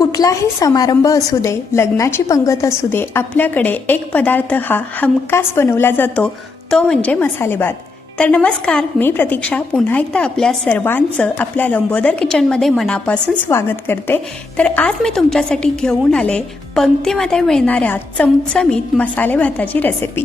कुठलाही समारंभ असू दे लग्नाची पंगत असू दे आपल्याकडे एक पदार्थ हा हमखास बनवला जातो तो म्हणजे मसाले भात तर नमस्कार मी प्रतीक्षा. पुन्हा एकदा आपल्या सर्वांचं आपल्या लंबोदर किचनमध्ये मनापासून स्वागत करते. तर आज मी तुमच्यासाठी घेऊन आले पंक्तीमध्ये मिळणाऱ्या चमचमीत मसाले भाताची रेसिपी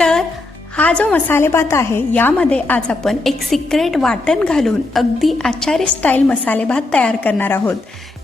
तर हा जो मसाले भात आहे यामध्ये आज आपण एक सिक्रेट वाटण घालून अगदी आचारी स्टाईल मसाले भात तयार करणार आहोत.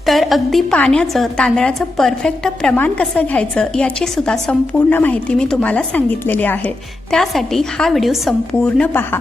तर अगदी पाण्याचं तांदळाचं परफेक्ट प्रमाण कसं घ्यायचं याची सुद्धा संपूर्ण माहिती मी तुम्हाला सांगितलेली आहे. त्यासाठी हा व्हिडिओ संपूर्ण पहा.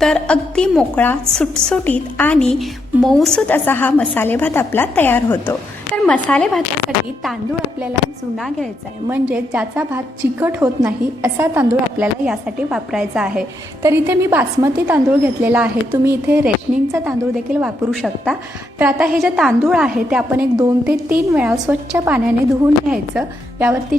तर अगदी मोकळा सुटसुटीत आणि मऊसूत असा हा मसाले भात आपला तयार होतो. तर मसाले भातासाठी तांदूळ आपल्याला जुना घ्यायचा आहे. म्हणजे ज्याचा भात चिकट होत नाही असा तांदूळ आपल्याला यासाठी वापरायचा आहे. तर इथे मी बासमती तांदूळ घेतलेला आहे. तुम्ही इथे रेशनिंगचा तांदूळ देखील वापरू शकता. तर आता हे जे तांदूळ आहे ते आपण एक दोन ते तीन वेळा स्वच्छ पाण्याने धुवून घ्यायचं. यावरती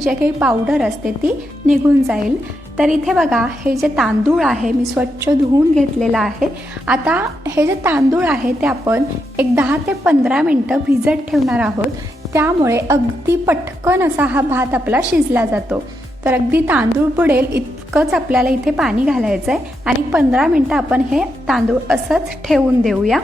जे काही पावडर असते ती निघून जाईल. तर इथे बघा हे जे तांदूळ आहे मी स्वच्छ धुवून घेतलेलं आहे. आता हे जे तांदूळ आहे ते आपण एक दहा ते पंधरा मिनटं भिजत ठेवणार आहोत. त्यामुळे अगदी पटकन असा हा भात आपला शिजला जातो. तर अगदी तांदूळ बुडेल इतकंच आपल्याला इथे पाणी घालायचं आहे आणि पंधरा मिनटं आपण हे तांदूळ असंच ठेवून देऊया.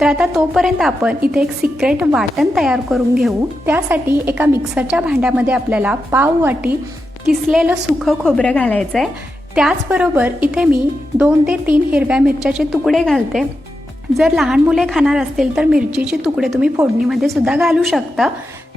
तर आता तोपर्यंत आपण इथे एक सिक्रेट वाटण तयार करून घेऊ. त्यासाठी एका मिक्सरच्या भांड्यामध्ये आपल्याला पाव वाटी किसलेलं सुखं खोबरं घालायचं आहे त्याचबरोबर इथे मी दोन ते तीन हिरव्या मिरच्याचे तुकडे घालते. जर लहान मुले खाणार असतील तर मिरचीचे तुकडे तुम्ही फोडणीमध्ये सुद्धा घालू शकता.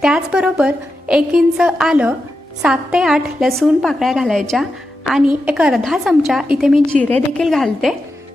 त्याचबरोबर एक इंच आलं सात ते आठ लसूण पाकळ्या घालायच्या आणि एक अर्धा चमचा इथे मी जिरे देखील घालते.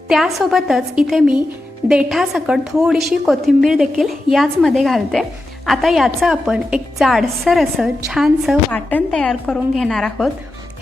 त्यासोबतच इथे मी देठासकट थोडीशी कोथिंबीर देखील याचमध्ये घालते. आता याचं आपण एक जाडसर असं छानसं वाटण तयार करून घेणार आहोत.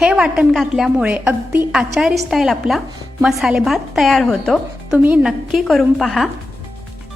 हे वाटण घातल्यामुळे अगदी आचारी स्टाईल आपला मसाले भात तयार होतो. तुम्ही नक्की करून पहा.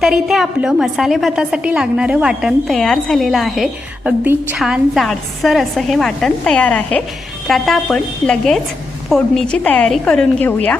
तर इथे आपलं मसाले भातासाठी लागणारं वाटण तयार झालेलं आहे. अगदी छान जाडसर असं हे वाटण तयार आहे. तर आता आपण लगेच फोडणीची तयारी करून घेऊया.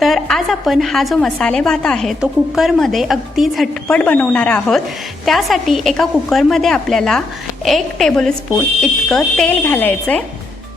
तर आज आपण हा जो मसाले भात आहे तो कुकरमध्ये अगदी झटपट बनवणार आहोत. त्यासाठी एका कुकरमध्ये आपल्याला एक टेबलस्पून इतकं तेल घालायचं आहे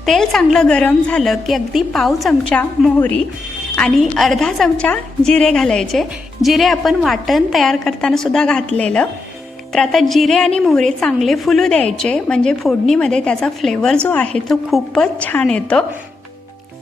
तेल चांगलं गरम झालं की अगदी पाव चमचा मोहरी आणि अर्धा चमचा जिरे घालायचे. जिरे आपण वाटण तयार करताना सुद्धा घातलेलं. तर आता जिरे आणि मोहरी चांगले फुलू द्यायचे म्हणजे फोडणीमध्ये त्याचा फ्लेवर जो आहे तो खूपच छान येतो.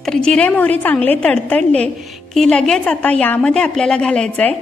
तर जिरे मोहरी चांगले तडतडले की लगेच आता यामध्ये आपल्याला घालायचं आहे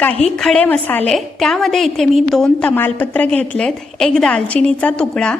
काही खडे मसाले. त्यामध्ये इथे मी दोन तमालपत्र घेतलेत. एक दालचिनीचा तुकडा.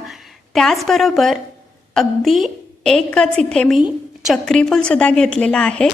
त्याचबरोबर अगदी एकच इथे मी चक्रीफूलसुद्धा घेतलेला आहे.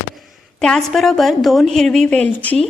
त्याचबरोबर दोन हिरवी वेलची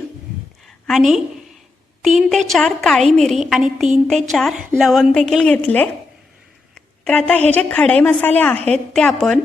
आणि तीन ते चार काळी मिरी आणि तीन ते चार लवंग देखील घेतले. तर आता हे जे खडे मसाले आहेत ते आपण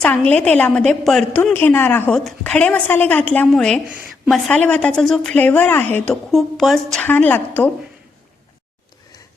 चांगले तेलामध्ये परतून घेणार आहोत. खडे मसाले घातल्यामुळे मसाले भाताचा जो फ्लेवर आहे तो खूपच छान लागतो.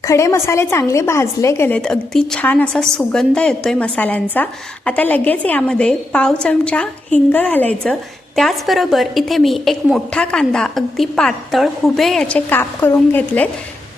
खडे मसाले चांगले भाजले गेलेत अगदी छान असा सुगंध येतोय मसाल्यांचा. आता लगेच यामध्ये पाव चमचा हिंग घालायचं. त्याचबरोबर इथे मी एक मोठा कांदा अगदी पातळ हुबे याचे काप करून घेतलेत.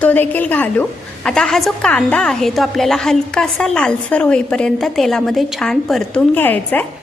तो देखील घालू. आता हा जो कांदा आहे तो आपल्याला हलकासा लालसर होईपर्यंत तेलामध्ये छान परतून घ्यायचा आहे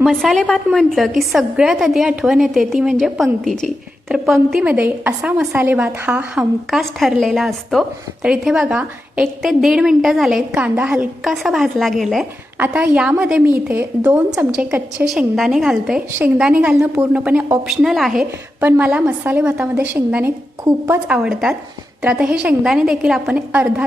मसाले भात म्हटलं की सगळ्यात आधी आठवण येते ती म्हणजे पंक्तीची. तर पंक्तीमध्ये असा मसाले भात हा हमखास ठरलेला असतो. तर इथे बघा एक ते दीड मिनटं झालेत कांदा हलकासा भाजला गेला आहे आता यामध्ये मी इथे दोन चमचे कच्चे शेंगदाणे घालते. शेंगदाणे घालणं पूर्णपणे ऑप्शनल आहे पण मला मसाले भातामध्ये शेंगदाणे खूपच आवडतात. तर आता हे शेंगदाणे देखील आपण अर्धा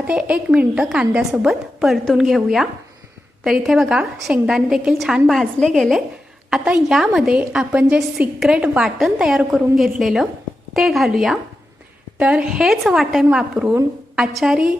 ते एक मिनटं कांद्यासोबत परतून घेऊया. तर इथे बघा शेंगदाणे देखील छान भाजले गेले. आता यामध्ये आपण जे सिक्रेट वाटण तयार करून घेतलेलं ते घालूया. तर हेच वाटण वापरून आचारी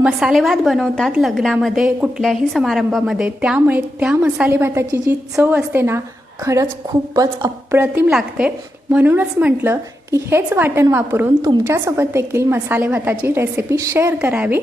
मसाले भात बनवतात लग्नामध्ये कुठल्याही समारंभामध्ये. त्यामुळे त्या मसाले भाताची जी चव असते ना खरंच खूपच अप्रतिम लागते. म्हणूनच म्हटलं की हेच वाटण वापरून तुमच्यासोबत देखील मसाले भाताची रेसिपी शेअर करावी.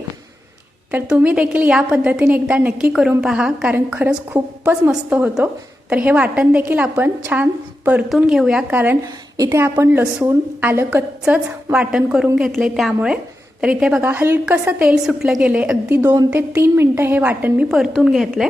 तर तुम्ही देखील या पद्धतीने एकदा नक्की करून पहा कारण खरंच खूपच मस्त होतो. तर हे वाटण देखील आपण छान परतून घेऊया कारण इथे आपण लसूण आलं कच्चंच वाटण करून घेतले त्यामुळे. तर इथे बघा हलकंसं तेल सुटलं गेले अगदी दोन ते तीन मिनटं हे वाटण मी परतून घेतले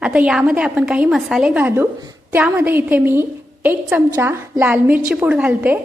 आता यामध्ये आपण काही मसाले घालू. त्यामध्ये इथे मी एक चमचा लाल मिरची पूड घालते.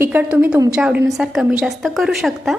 तिखट तुम्ही तुमच्या आवडीनुसार कमी जास्त करू शकता.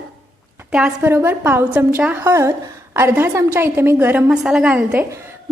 त्याचबरोबर पाव चमचा हळद. अर्धा चमचा इथे मी गरम मसाला घालते.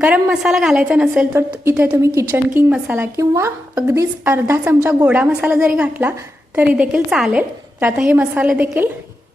गरम मसाला घालायचा नसेल तर इथे तुम्ही किचन किंग मसाला किंवा अगदीच अर्धा चमचा गोडा मसाला जरी घातला तरी देखील चालेल. तर आता हे मसाले देखील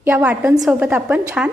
या वाटणसोबत आपण छान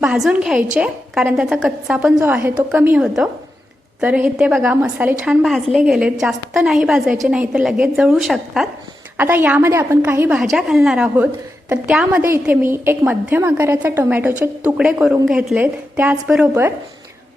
भाजून घ्यायचे. कारण त्याचा कच्चा पण जो आहे तो कमी होतो. तर हे ते बघा मसाले छान भाजले गेलेत. जास्त नाही भाजायचे नाही तर लगेच जळू शकतात. आता यामध्ये आपण काही भाज्या घालणार आहोत. तर त्यामध्ये इथे मी एक मध्यम आकाराचा टोमॅटोचे तुकडे करून घेतलेत. त्याचबरोबर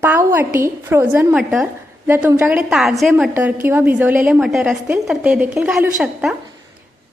पाव वाटी फ्रोझन मटर. जर तुमच्याकडे ताजे मटर किंवा भिजवलेले मटर असतील तर ते देखील घालू शकता.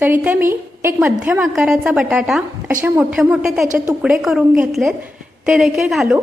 तर इथे मी एक मध्यम आकाराचा बटाटा असे मोठे मोठे त्याचे तुकडे करून घेतलेत. ते देखील घालू.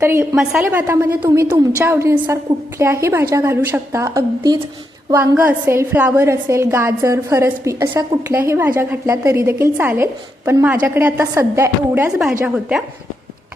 तरी मसाले भातामध्ये तुम्ही तुमच्या आवडीनुसार कुठल्याही भाज्या घालू शकता. अगदीच वांग असेल फ्लावर असेल गाजर फरसबी अशा कुठल्याही भाज्या घातल्या तरी देखील चालेल. पण माझ्याकडे आता सध्या एवढ्याच भाज्या होत्या.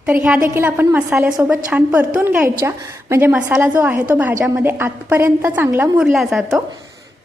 तर ह्या देखील आपण मसाल्यासोबत छान परतून घ्यायच्या. म्हणजे मसाला जो आहे तो भाज्यामध्ये आतपर्यंत चांगला मुरला जातो.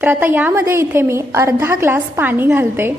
तर आता यामध्ये इथे मी अर्धा ग्लास पाणी घालते.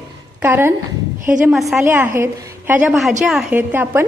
कारण हे जे मसाले आहेत ह्या ज्या भाज्या आहेत त्या आपण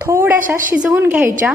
थोड्याशा शिजवून घ्यायच्या.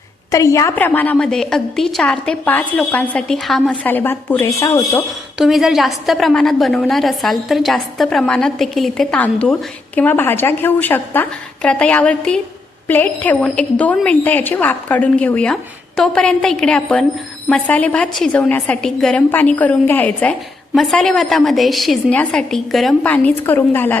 तर या प्रमाणामध्ये अगदी चार ते पाच लोकांसाठी हा मसाले भात पुरेसा होतो. तुम्ही जर जास्त प्रमाणात बनवणार असाल तर जास्त प्रमाणात देखील इथे तांदूळ किंवा भाज्या घेऊ शकता. तर आता यावरती प्लेट ठेवून एक दोन मिनटं याची वाफ काढून घेऊया. तोपर्यंत इकडे आपण मसाले भात शिजवण्यासाठी गरम पाणी करून घ्यायचं आहे मसाले भातामध्ये शिजण्यासाठी गरम पाणीच करून घाला.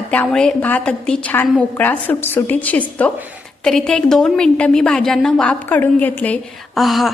त्यामुळे भात अगदी छान मोकळा सुटसुटीत शिजतो. तर इथे एक दोन मिनटं मी भाज्यांना वाफ काढून घेतले. आहा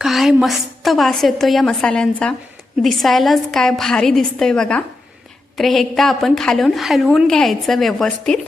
काय मस्त वास येतो या मसाल्यांचा. दिसायलाच काय भारी दिसतंय बघा. तर हे एकदा आपण खालून हलवून घ्यायचं व्यवस्थित.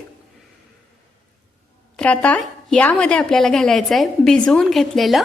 तर आता यामध्ये आपल्याला घालायचं आहे भिजवून घेतलेलं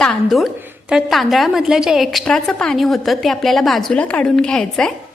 तांदूळ. तर तांदळामधलं जे एक्स्ट्राचं पाणी होतं ते आपल्याला बाजूला काढून घ्यायचं आहे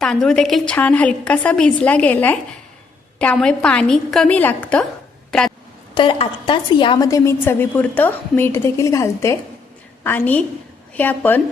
तांदूळ देखील छान हलकासा भिजला गेला आहे त्यामुळे पाणी कमी लागतं. तर तर आत्ताच यामध्ये मी चवीपुरतं मीठ देखील घालते. आणि हे आपण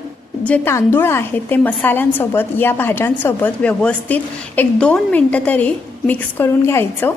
जे तांदूळ आहे ते मसाल्यांसोबत या भाज्यांसोबत व्यवस्थित एक दोन मिनटं तरी मिक्स करून घ्यायचं.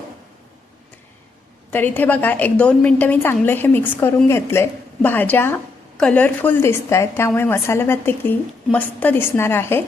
तर इथे बघा एक दोन मिनटं मी चांगलं हे मिक्स करून घेतलं आहे भाज्या कलरफुल दिसत आहेत त्यामुळे मसाला देखील मस्त दिसणार आहे.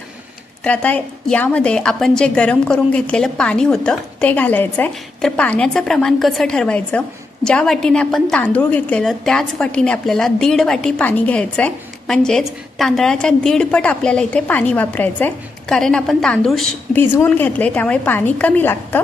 तर आता यामध्ये आपण जे गरम करून घेतलेलं पाणी होतं ते घालायचं आहे तर पाण्याचं प्रमाण कसं ठरवायचं? ज्या वाटीने आपण तांदूळ घेतलेलं त्याच वाटीने आपल्याला दीड वाटी पाणी घ्यायचं आहे म्हणजेच तांदळाच्या दीडपट आपल्याला इथे पाणी वापरायचं आहे कारण आपण तांदूळ भिजवून घेतले त्यामुळे पाणी कमी लागतं.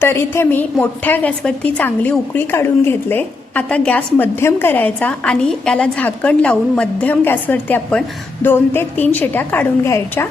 तर इथे मी मोठ्या गॅसवरती चांगली उकळी काढून घेतले. आता गॅस मध्यम करायचा आणि याला झाकण लावून मध्यम गॅसवरती आपण दोन ते तीन शिट्या काढून घ्यायच्या.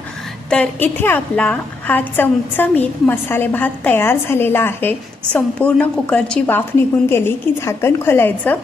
तर इथे आपला हा चमचमीत मसाले भात तयार झालेला आहे. संपूर्ण कुकरची वाफ निघून गेली की झाकण खोलायचं.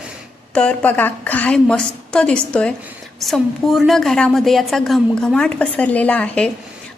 तर बघा काय मस्त दिसतोय. संपूर्ण घरामध्ये याचा घमघमाट पसरलेला आहे.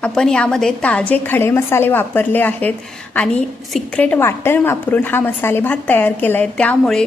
आपण यामध्ये ताजे खडे मसाले वापरले आहेत आणि सिक्रेट वाटण वापरून हा मसाले भात तयार केला आहे त्यामुळे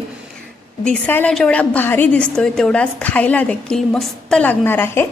दिसायला जेवढा भारी दिसतोय तेवढाच खायला देखील मस्त लागणार आहे.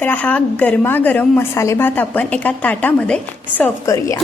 तर हा गरमागरम मसाले भात आपण एका ताटामध्ये सर्व करूया.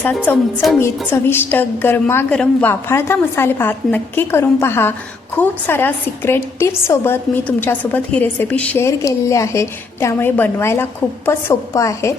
असा चमचमीत चविष्ट गरमागरम वाफाळता मसाले भात नक्की करून पहा. खूप साऱ्या सिक्रेट टिप्ससोबत मी तुमच्यासोबत ही रेसिपी शेअर केलेली आहे. त्यामुळे बनवायला खूपच सोपं आहे.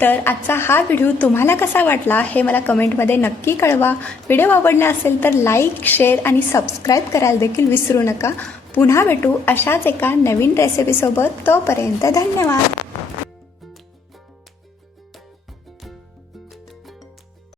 तर आजचा हा व्हिडिओ तुम्हाला कसा वाटला हे मला कमेंटमध्ये नक्की कळवा. व्हिडिओ आवडला असेल तर लाईक शेअर आणि सबस्क्राईब करायला देखील विसरू नका. पुन्हा भेटू अशाच एका नवीन रेसिपीसोबत तोपर्यंत धन्यवाद.